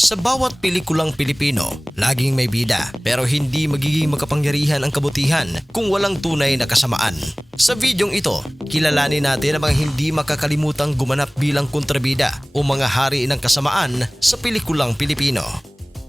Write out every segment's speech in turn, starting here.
Sa bawat pelikulang Pilipino, laging may bida pero hindi magiging makapangyarihan ang kabutihan kung walang tunay na kasamaan. Sa videong ito, kilalanin natin ang mga hindi makakalimutang gumanap bilang kontrabida o mga hari ng kasamaan sa pelikulang Pilipino.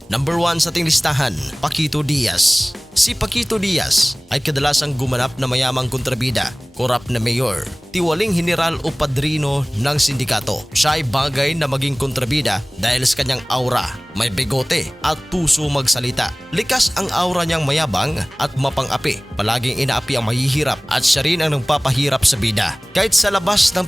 Number 1 sa ating listahan, Paquito Diaz. Si Paquito Diaz ay kadalasang gumanap na mayamang kontrabida, korap na mayor, tiwaling general o padrino ng sindikato. Siya ay bagay na maging kontrabida dahil sa kanyang aura, may bigote at puso magsalita. Likas ang aura niyang mayabang at mapang-api. Palaging inaapi ang mahihirap at siya rin ang nagpapahirap sa bida. Kahit sa labas ng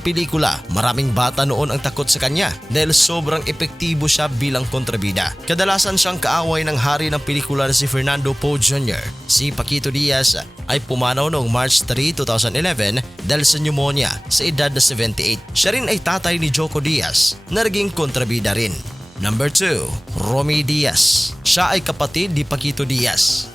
pelikula, maraming bata noon ang takot sa kanya dahil sobrang epektibo siya bilang kontrabida. Kadalasan siyang kaaway ng hari ng pelikula na si Fernando Poe Jr. Si Paquito Diaz ay pumanaw noong March 3, 2011 dahil sa pneumonia sa edad na 78. Siya rin ay tatay ni Joko Diaz na naging kontrabida rin. Number 2, Romy Diaz. Siya ay kapatid ni Paquito Diaz.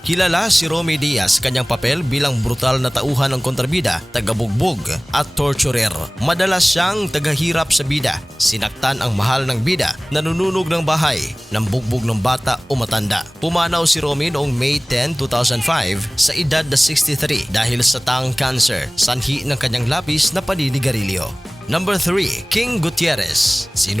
Kilala si Romy Diaz kanyang papel bilang brutal na tauhan ng kontrabida, tagabugbog at torturer. Madalas siyang tagahirap sa bida. Sinaktan ang mahal ng bida, nanununog ng bahay, ng bugbog ng bata o matanda. Pumanaw si Romy noong May 10, 2005 sa edad na 63 dahil sa tang cancer, sanhi ng kanyang labis na paninigarilyo. Number 3, King Gutierrez. Sino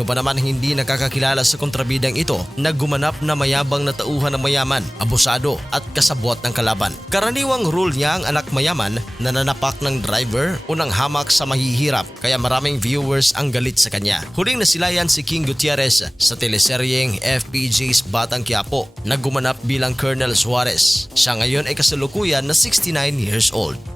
ba naman hindi nakakakilala sa kontrabidang ito na gumanap na mayabang na tauhan ng mayaman, abusado at kasabwat ng kalaban. Karaniwang rule niya ang anak mayaman na nanapak ng driver o ng hamak sa mahihirap kaya maraming viewers ang galit sa kanya. Huling nasilayan si King Gutierrez sa teleseryeng FPJ's Batang Quiapo na gumanap bilang Colonel Suarez. Siya ngayon ay kasalukuyan na 69 years old.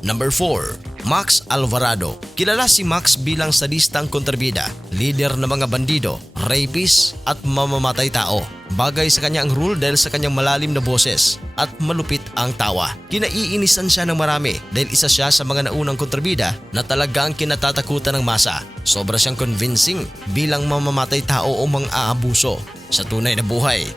Number 4, Max Alvarado. Kilala si Max bilang sadistang kontrabida, leader ng mga bandido, rapist at mamamatay tao. Bagay sa kanya ang rule dahil sa kanyang malalim na boses at malupit ang tawa. Kinaiinisan siya ng marami dahil isa siya sa mga naunang kontrabida na talagang kinatatakutan ng masa. Sobra siyang convincing bilang mamamatay tao o mga aabuso. Sa tunay na buhay,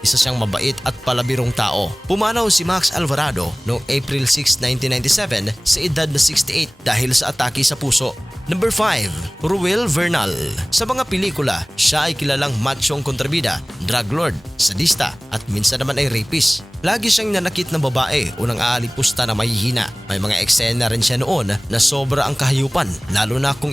isa siyang mabait at palabirong tao. Pumanaw si Max Alvarado noong April 6, 1997 sa edad na 68 dahil sa atake sa puso. Number 5, Ruel Vernal. Sa mga pelikula, siya ay kilalang machong kontrabida, drug lord, sadista at minsan naman ay rapist. Lagi siyang nanakit ng babae o nang aalipusta na mahihina. May mga eksena rin siya noon na sobra ang kahayupan lalo na kung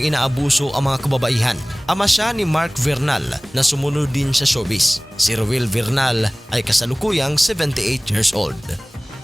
inaabuso ang mga kababaihan. Ama siya ni Mark Vernal na sumunod din sa showbiz. Si Ruel Vernal ay kasalukuyang 78 years old.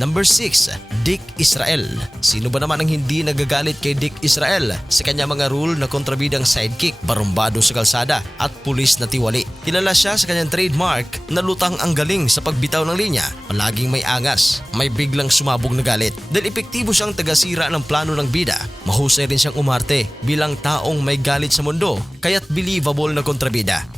Number 6, Dick Israel. Sino ba naman ang hindi nagagalit kay Dick Israel sa kanya mga rule na kontrabidang sidekick, barumbado sa kalsada at pulis na tiwali. Kilala siya sa kanyang trademark na lutang ang galing sa pagbitaw ng linya, palaging may angas, may biglang sumabog na galit. Dahil epektibo siyang tagasira ng plano ng bida, mahusay rin siyang umarte bilang taong may galit sa mundo, kaya't believable na kontrabida.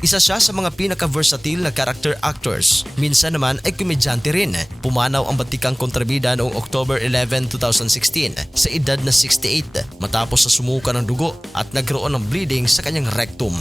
Isa siya sa mga pinaka-versatile na character actors. Minsan naman ay komedyante rin. Pumanaw ang batikang kontrabida noong October 11, 2016 sa edad na 68 matapos na sumuka ng dugo at nagkaroon ng bleeding sa kanyang rectum.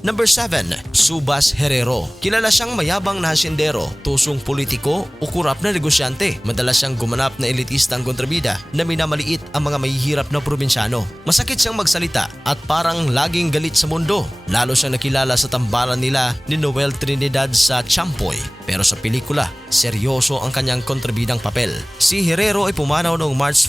Number 7, Subas Herrero. Kilala siyang mayabang na hasyendero, tusong politiko o kurap na negosyante. Madalas siyang gumanap na elitistang kontrabida na minamaliit ang mga mahihirap na probinsyano. Masakit siyang magsalita at parang laging galit sa mundo. Lalo siyang nakilala sa tambalan nila ni Noel Trinidad sa Champoy. Pero sa pelikula, seryoso ang kanyang kontrabidang papel. Si Herrero ay pumanaw noong March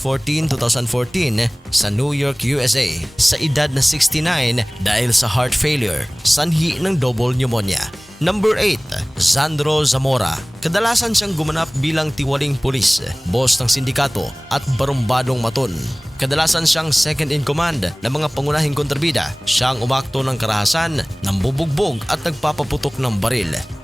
14, 2014 sa New York, USA sa edad na 69 dahil sa heart failure, sanhi ng double pneumonia. Number 8, Sandro Zamora. Kadalasan siyang gumanap bilang tiwaling pulis, boss ng sindikato at barumbadong maton. Kadalasan siyang second in command ng mga pangunahing kontrabida. Siyang umakto ng karahasan, ng bubugbog at nagpapaputok ng baril.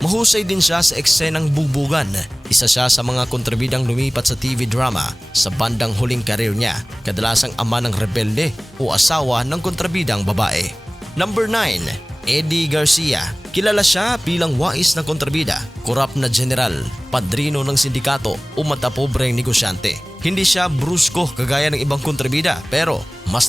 Mahusay din siya sa eksenang bubugan. Isa siya sa mga kontrabidang lumipat sa TV drama sa bandang huling karir niya. Kadalasang ama ng rebelde o asawa ng kontrabidang babae. Number 9, Eddie Garcia. Kilala siya bilang wais na kontrabida, korap na general, padrino ng sindikato o matapobreng negosyante. Hindi siya brusko kagaya ng ibang kontrabida pero mas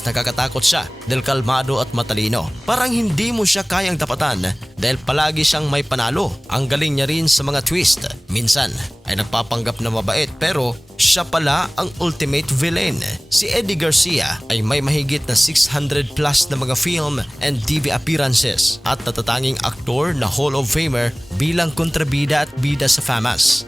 nakakatakot siya dahil kalmado at matalino. Parang hindi mo siya kayang tapatan dahil palagi siyang may panalo. Ang galing niya rin sa mga twist. Minsan ay nagpapanggap na mabait pero siya pala ang ultimate villain. Si Eddie Garcia ay may mahigit na 600 plus na mga film and TV appearances at natatanging aktor na Hall of Famer bilang kontrabida at bida sa FAMAS.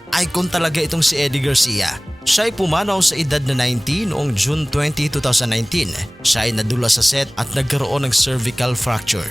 Icon talaga itong si Eddie Garcia. Siya ay pumanaw sa edad na 19 noong June 20, 2019. Siya ay nadula sa set at nagkaroon ng cervical fracture.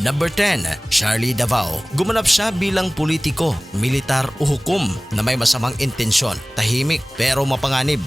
Number 10, Charlie Davao. Gumanap siya bilang politiko, militar o hukom na may masamang intensyon, tahimik pero mapanganib.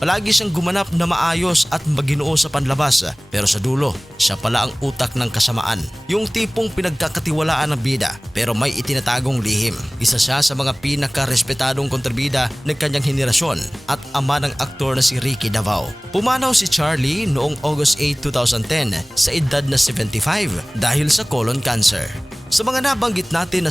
Palagi siyang gumanap na maayos at maginoo sa panlabas pero sa dulo, siya pala ang utak ng kasamaan. Yung tipong pinagkakatiwalaan ng bida pero may itinatagong lihim. Isa siya sa mga pinaka-respetadong kontrabida ng kanyang henerasyon at ama ng aktor na si Ricky Davao. Pumanaw si Charlie noong August 8, 2010 sa edad na 75 dahil sa colon cancer. Sa mga nabanggit natin na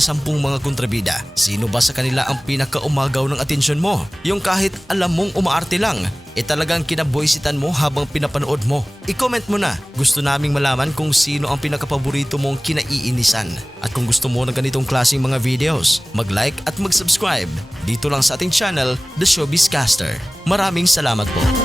sampung mga kontrabida, sino ba sa kanila ang pinakaumagaw ng atensyon mo? Yung kahit alam mong umaarte lang, e talagang kinaboysitan mo habang pinapanood mo. I-comment mo na, gusto naming malaman kung sino ang pinakapaborito mong kinaiinisan. At kung gusto mo ng ganitong klaseng mga videos, mag-like at mag-subscribe dito lang sa ating channel, The Showbiz Caster. Maraming salamat po.